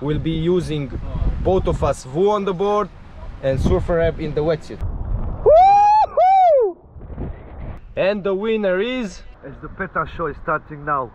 we'll be using both of us Woo on the board and Surfr App in the wetsuit. Woohoo! And the winner is As the PETA show is starting now.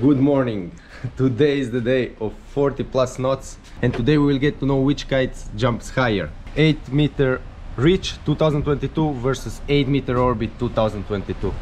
Good morning. Today is the day of 40 plus knots and today we will get to know which kite jumps higher. 8 meter reach 2022 versus 8 meter orbit 2022.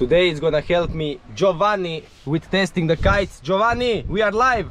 Today is gonna help me Giovanni with testing the kites. Giovanni, we are live.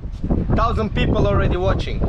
Thousand people already watching.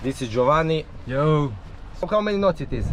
This is Giovanni. Yo, How many knots it is?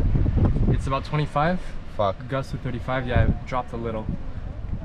it's about 25. Fuck. Gust to 35. Yeah, I've dropped a little.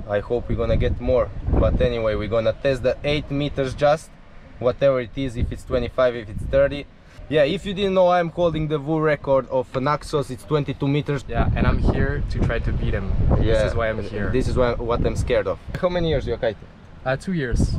I hope we're gonna get more. But anyway, we're gonna test the 8 meters just, whatever it is, if it's 25, if it's 30. Yeah, if you didn't know, I'm holding the Woo record of Naxos, it's 22 meters. Yeah, and I'm here to try to beat him. Yeah, This is why I'm here. This is why, what I'm scared of. How many years you are kiting? uh, two years.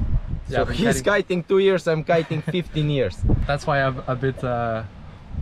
Yeah, so he's kiting- kiting 2 years, I'm kiting 15 years. That's why I'm a bit uh,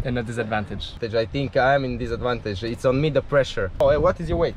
in a disadvantage. I think I'm in disadvantage. It's on me the pressure. Oh, what is your weight?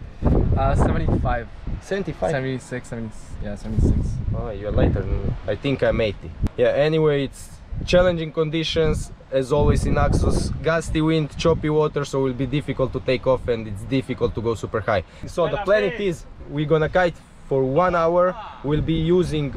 Uh, 75, 75. 76, 70, yeah, 76. Oh, you're lighter than I think I'm 80. Yeah, anyway, it's challenging conditions as always in Naxos. Gusty wind, choppy water, so it will be difficult to take off and it's difficult to go super high. So the plan it is we're gonna kite for one hour. We'll be using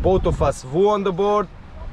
both of us Woo on the board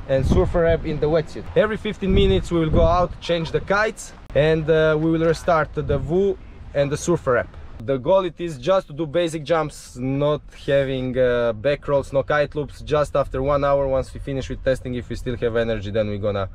and Surfr App in the wetsuit. Every 15 minutes we will go out, change the kites and uh, we will restart the Woo and the Surfr App. The goal it is just to do basic jumps, not having uh, back rolls, no kite loops. Just after one hour, once we finish with testing, if we still have energy, then we're gonna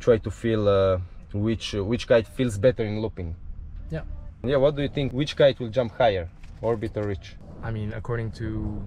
try to feel uh, which which kite feels better in looping. Yeah. Yeah. What do you think? Which kite will jump higher, orbit or reach? I mean, according to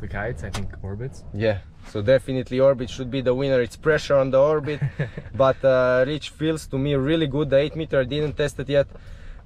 the kites, I think orbits. Yeah. So definitely orbit should be the winner. It's pressure on the orbit, but uh, reach feels to me really good. The 8 meter I didn't test it yet,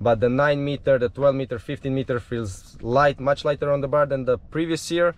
but the 9 meter, the 12 meter, 15 meter feels light, much lighter on the bar than the previous year,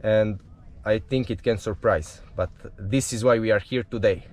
and I think it can surprise. But this is why we are here today.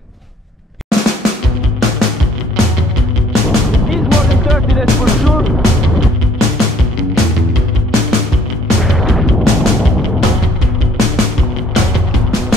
30, that's for sure.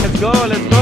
Let's go, let's go.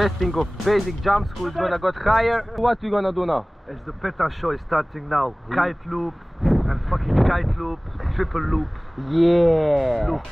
Testing of basic jumps. Who is gonna get higher? What we gonna do now? As the PETA show is starting now. Kite loop and fucking kite loop, triple loop. Yeah. Loop.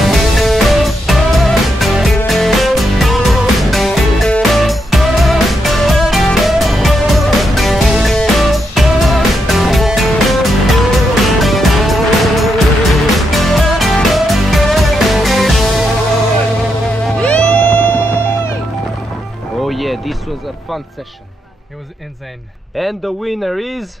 This was a fun session. It was insane. And the winner is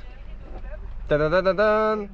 Ta-da-da-da-dan.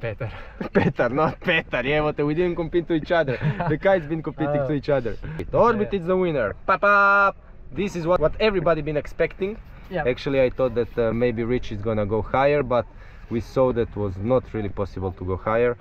Peter. Petar, not Petar. Yeah, but we didn't compete to each other. The kite's been competing to Oh. each other. Orbit Yeah. is the winner. Pop up. This is what what everybody been expecting. Yeah. Actually, I thought that uh, maybe Reach is gonna go higher, but we saw that was not really possible to go higher.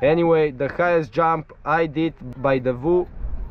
Anyway, the highest jump I did by the Woo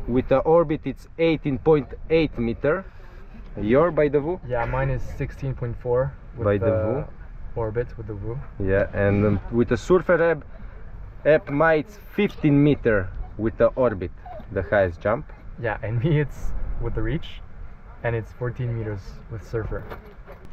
with the orbit it's 18.8 meter. Your by the Woo? Yeah, mine is 16.4. with By the Woo? orbit with the Woo. Yeah, and um, with the Surfr app, app might 15 meter with the orbit, the highest jump. Yeah, and me it's with the Reach, and it's 14 meters with Surfr.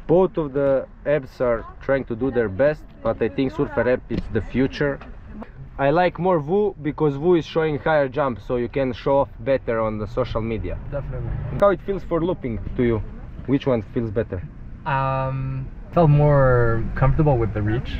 Both of the apps are trying to do their best, but I think Surfr app is the future. I like more Woo because Woo is showing higher jump, so you can show off better on the social media. Definitely. How it feels for looping to you? Which one feels better? Um, felt more comfortable with the Reach.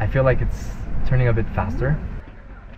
I feel like it's turning a bit faster.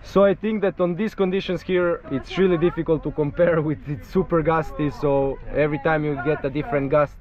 So I think that on these conditions here, it's really difficult to compare with it's super gusty. So every time you get a different gust,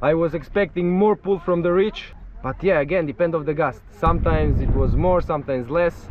I was expecting more pull from the reach, but yeah, again, depend of the gust. Sometimes it was more, sometimes less.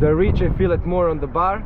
The reach, I feel it more on the bar.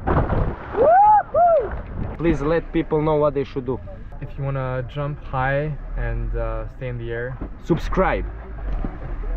Please let people know what they should do. If you want to jump high and uh, stay in the air, Subscribe.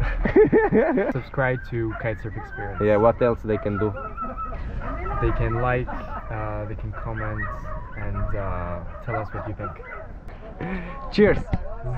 subscribe to Kitesurf Experience. Yeah, what else they can do? They can like, uh, they can comment, and uh, tell us what you think. Cheers.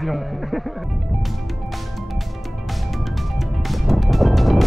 Zion.